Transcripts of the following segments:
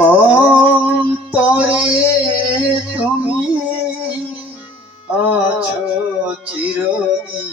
অন্তরে তুমি আছো চিরদিন।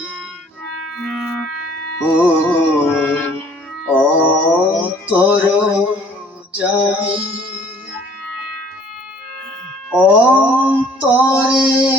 ও অন্তর জানি অন্তরে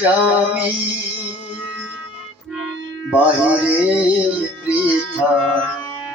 যাবি বাহিরে বৃথা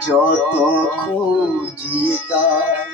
যত খুঁজি তাই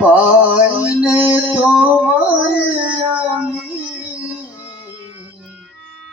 পাইনে তোমারে আমি।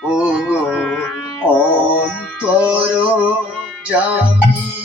ও অন্তর জানি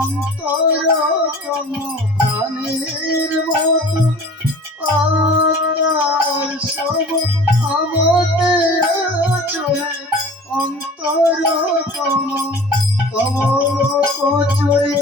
অন্তরতম প্রাণের মতো আদার সব আমাদের আছে অন্তরতম কমল কচুরি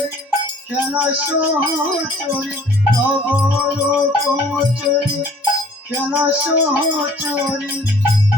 খেলা সহচরি কমল কচুরি খেলা সহচরি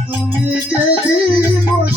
তুমি যে দিবস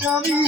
জানি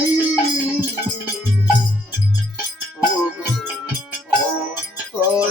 অন্তর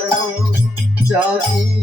জানি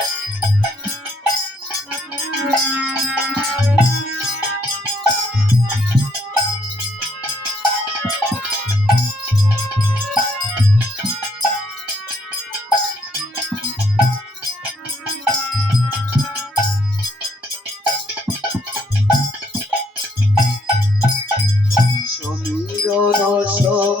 সম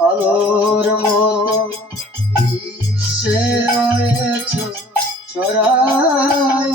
আলোর মতো বিশ্বে রয়েছ ছড়াই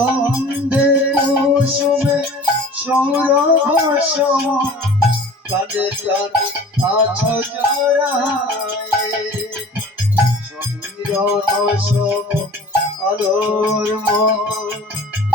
অন্ধে কুসুমে সৌরভ সম কাঁদে প্রাণ আছো জড়াই সমীরণ সম আলোর মতো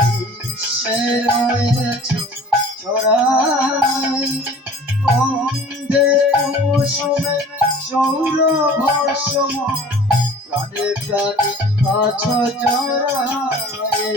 বিশ্বে রয়েছ ছড়াই সৌরভসম প্রাণে প্রাণে আছো জড়াই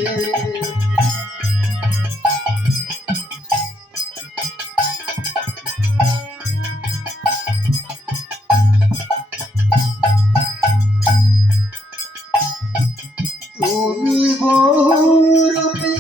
তুমি বহুরূপী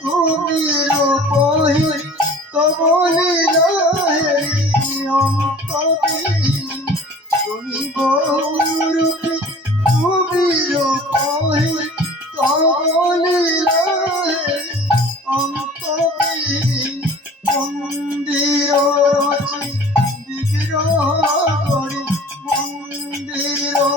তুমি রূপহী কমলি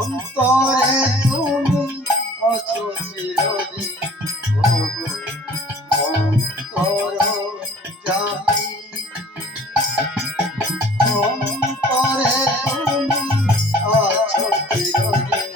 অন্তরে তুমি আছো চিরদিন। অন্তর জানি। অন্তরে তুমি আছো চিরদিন।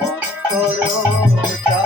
অন্তর জানি।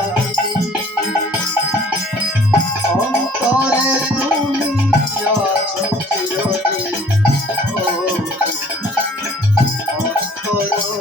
não.